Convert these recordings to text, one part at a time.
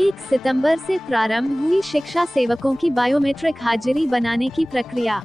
एक सितंबर से प्रारंभ हुई शिक्षा सेवकों की बायोमेट्रिक हाजिरी बनाने की प्रक्रिया।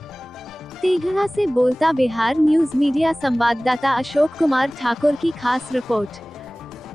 तेघड़ा से बोलता बिहार न्यूज़ मीडिया संवाददाता अशोक कुमार ठाकुर की खास रिपोर्ट।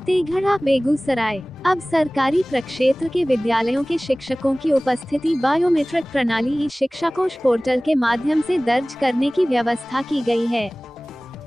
तेघड़ा, बेगूसराय। अब सरकारी प्रक्षेत्र के विद्यालयों के शिक्षकों की उपस्थिति। बायोमेट्रिक प्रणाली ई शिक्षा कोष पोर्टल के माध्यम से दर्ज करने की व्यवस्था की गई है।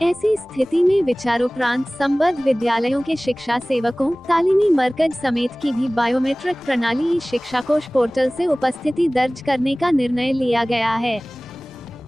ऐसी स्थिति में विचारोपरांत संबद्ध विद्यालयों के शिक्षा सेवकों, तालीमी मरकज समेत की भी बायोमेट्रिक प्रणाली शिक्षा कोष पोर्टल से उपस्थिति दर्ज करने का निर्णय लिया गया है।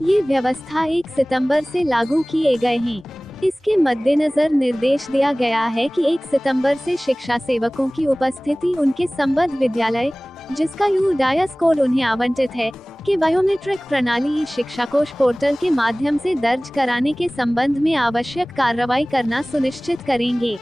ये व्यवस्था 1 सितंबर से लागू किए गए हैं। इसके मद्देनजर निर्देश दिया गया है कि 1 सितंबर से शिक्षा सेवकों की उपस्थिति उनके संबद्ध विद्यालय, जिसका यू डायस कोड उन्हें आवंटित है, कि बायोमेट्रिक प्रणाली शिक्षा कोष पोर्टल के माध्यम से दर्ज कराने के संबंध में आवश्यक कार्रवाई करना सुनिश्चित करेंगे।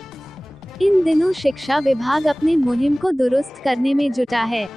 इन दिनों शिक्षा विभाग अपने मुहिम को दुरुस्त करने में जुटा है।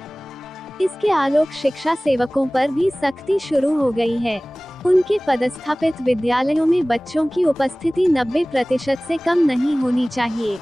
इसके आलोक शिक्षा सेवकों पर भी सख्ती शुरू हो गई है। उनके पदस्थापित विद्यालयों में बच्चों की उपस्थिति 90 प्रतिशत से कम नहीं होनी चाहिए।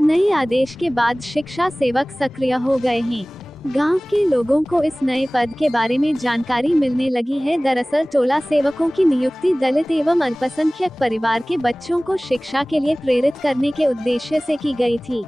नए आदेश के बाद शिक्षा सेवक सक्रिय हो गए हैं। गाँव के लोगों को इस नए पद के बारे में जानकारी मिलने लगी है। दरअसल टोला सेवकों की नियुक्ति दलित एवं अल्पसंख्यक परिवार के बच्चों को शिक्षा के लिए प्रेरित करने के उद्देश्य से की गई थी।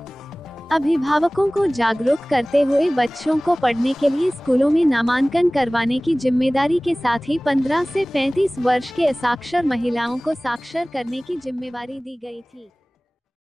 अभिभावकों को जागरूक करते हुए बच्चों को पढ़ने के लिए स्कूलों में नामांकन करवाने की ज़िम्मेदारी के साथ ही 15 से 35 वर्ष के असाक्षर महिलाओं को साक्षर करने की जिम्मेवारी दी गई थी।